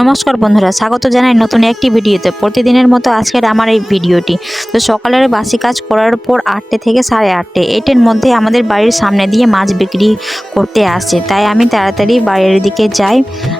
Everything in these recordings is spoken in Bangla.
নমস্কার বন্ধুরা, স্বাগত জানাই নতুন একটি ভিডিওতে। প্রতিদিনের মতো আজকের আমার এই ভিডিওটি। তো সকালের বাসি কাজ করার পর আটটে থেকে সাড়ে আটটে, এটের মধ্যে আমাদের বাড়ির সামনে দিয়ে মাছ বিক্রি করতে আসে তাই আমি তাড়াতাড়ি বাড়ির দিকে যাই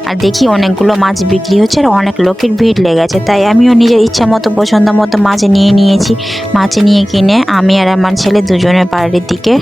আর দেখি অনেকগুলো মাছ বিক্রি হচ্ছে আর অনেক লোকের ভিড় লেগেছে। তাই আমিও নিজের ইচ্ছা মতো, পছন্দ মতো মাছ নিয়ে নিয়েছি। মাছ নিয়ে কিনে আমি আর আমার ছেলে দুজনের বাড়ির দিকে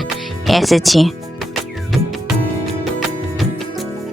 এসেছি।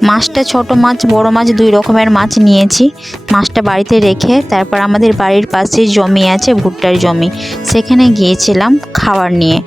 মাছটা ছোট মাছ, বড় মাছ, দুই রকমের মাছ নিয়েছি। মাছটা বাড়িতে রেখে তারপর আমাদের বাড়ির পাশে জমি আছে, ভুট্টার জমি। সেখানে গিয়েছিলাম খাবার নিয়ে।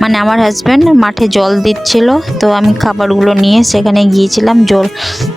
মানে আমার হাজব্যান্ড মাঠে জল দিচ্ছিল, তো আমি খাবারগুলো নিয়ে সেখানে গিয়েছিলাম জল।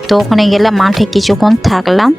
তো ওখানে গেলাম, মাঠে কিছুক্ষণ থাকলাম।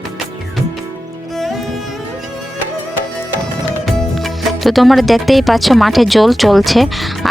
তো তোমরা দেখতেই পাচ্ছ মাঠে জল চলছে,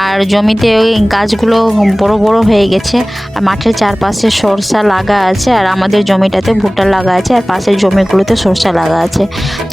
আর জমিতে ওই গাছগুলো বড় বড় হয়ে গেছে, আর মাঠের চারপাশে সরষা লাগা আছে, আর আমাদের জমিটাতে ভুট্টা লাগা আছে, আর পাশের জমিগুলোতে সরষা লাগা আছে।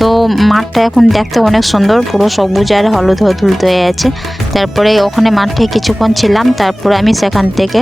তো মাঠটা এখন দেখতে অনেক সুন্দর, পুরো সবুজ আর হলুদ হলুদ হয়ে আছে। তারপরে ওখানে মাঠে কিছুক্ষণ ছিলাম, তারপরে আমি সেখান থেকে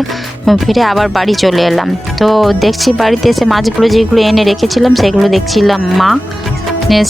ফিরে আবার বাড়ি চলে এলাম। তো দেখছি বাড়িতে এসে মাছগুলো যেগুলো এনে রেখেছিলাম, সেগুলো দেখছিলাম মা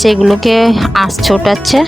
সেগুলোকে আঁশ ছোটাচ্ছে।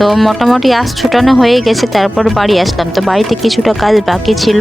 তো মোটামুটি আঁশ ছোটানো হয়ে গেছে তারপর বাড়ি আসলাম। তো বাড়িতে কিছুটা কাজ বাকি ছিল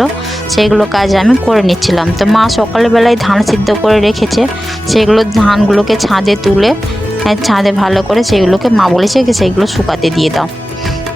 সেগুলো কাজ আমি করে নিচ্ছিলাম। তো মা সকালবেলায় ধান সিদ্ধ করে রেখেছে সেগুলো ধানগুলোকে ছাদে তুলে হ্যাঁ, ছাদে ভালো করে সেগুলোকে মা বলেছে সেগুলো শুকাতে দিয়ে দাও।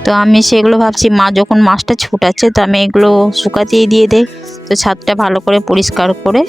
তো আমি সেগুলো ভাবছি মা যখন মাছটা ছুটাচ্ছে তো আমি এগুলো শুকাতেই দিয়ে দেই। তো ছাদটা ভালো করে পরিষ্কার করে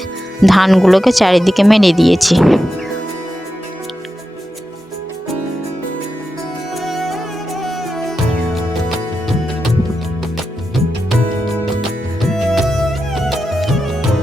ধানগুলোকে চারিদিকে মেনে দিয়েছি।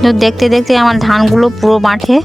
তো দেখতে দেখতে আমার ধানগুলো পুরো মাঠে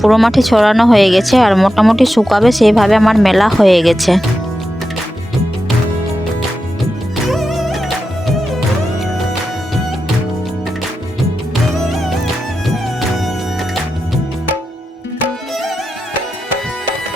পুরো মাঠে ছড়ানো হয়ে গেছে আর মোটামুটি শুকাবে সেইভাবে আমার মেলা হয়ে গেছে।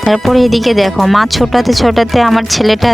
তারপরে এদিকে দেখো, মাছ ছোটাতে ছোটাতে আমার ছেলেটা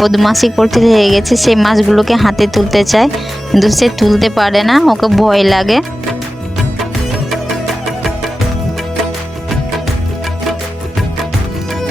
বদমাশি করতে হয়ে গেছে, সেই মাছগুলোকে হাতে তুলতে চায়, কিন্তু সে তুলতে পারে না, ওকে ভয় লাগে।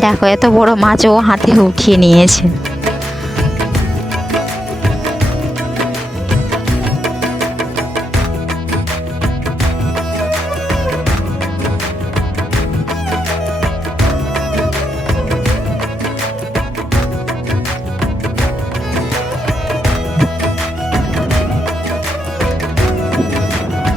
দেখো এত বড় মাছ ও হাতে উঠিয়ে নিয়েছে।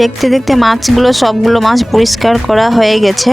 দেখতে দেখতে মাছগুলো, সবগুলো মাছ পরিষ্কার করা হয়ে গেছে।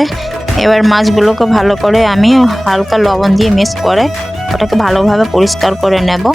এবার মাছগুলোকে ভালো করে আমি হালকা লবণ দিয়ে মিক্স করে ওটাকে ভালোভাবে পরিষ্কার করে নেব।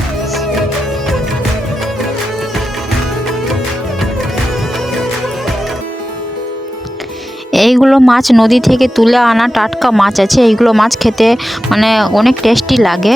এইগুলো মাছ নদী থেকে তুলে আনা টাটকা মাছ আছে। এইগুলো মাছ খেতে মানে অনেক টেস্টি লাগে।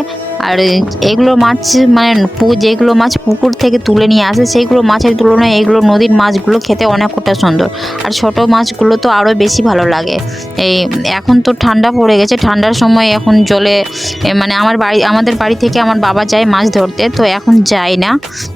আর এগুলো মাছ মানে যেগুলো মাছ পুকুর থেকে তুলে নিয়ে আসে, সেইগুলো মাছের তুলনায় এইগুলো নদীর মাছগুলো খেতে অনেকটা সুন্দর। আর ছোট মাছগুলো তো আরও বেশি ভালো লাগে। এই, এখন তো ঠান্ডা পড়ে গেছে, ঠান্ডার সময় এখন জলে মানে আমার বাড়ি, আমাদের বাড়ি থেকে আমার বাবা যায় মাছ ধরতে, তো এখন যায় না।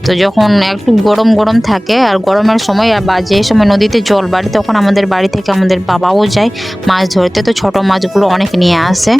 তো যখন একটু গরম গরম থাকে, আর গরমের সময়, বা যে সময় নদীতে জল বাড়ে, তখন আমাদের বাড়ি থেকে আমাদের বাবাও যায় মাছ ধরতে। তো ছোট মাছগুলো অনেক নিয়ে আসে।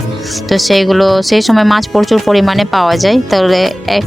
তো সেইগুলো, সেই সময় মাছ প্রচুর পরিমাণে পাওয়া যায়। তাহলে এ-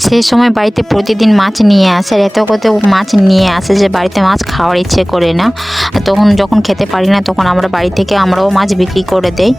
সেই সময় বাড়িতে প্রতিদিন মাছ নিয়ে আসে। আর এত কত মাছ নিয়ে আসে যে বাড়িতে মাছ খাওয়ার ইচ্ছে করে না। আর তখন যখন খেতে পারি না, তখন আমরা বাড়ি থেকে আমরাও মাছ বিক্রি করে দেই।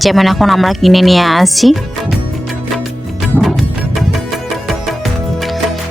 যেমন এখন আমরা কিনে নিয়ে আসি।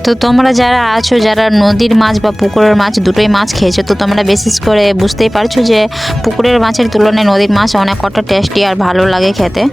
তো তোমরা যারা আছো, যারা নদীর মাছ বা পুকুরের মাছ, দুটোই মাছ খেয়েছো, তো তোমরা বিশেষ করে বুঝতেই পারছ যে পুকুরের মাছের তুলনায় নদীর মাছ অনেক কটা টেস্টি আর ভালো লাগে খেতে।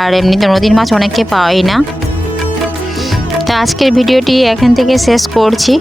আর এমনিতে নদীর মাছ অনেকে পাওয়াই না। তো আজকের ভিডিওটি এখান থেকে শেষ করছি।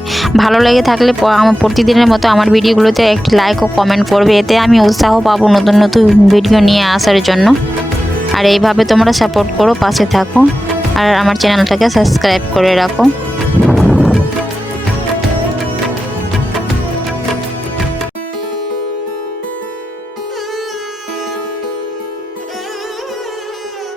ভালো লেগে থাকলে আমার প্রতিদিনের মতো আমার ভিডিওগুলোতে একটি লাইক ও কমেন্ট করবে। এতে আমি উৎসাহ পাবো নতুন নতুন ভিডিও নিয়ে আসার জন্য। আর এইভাবে তোমরা সাপোর্ট করো, পাশে থাকো। আর আমার চ্যানেলটাকে সাবস্ক্রাইব করে রাখো।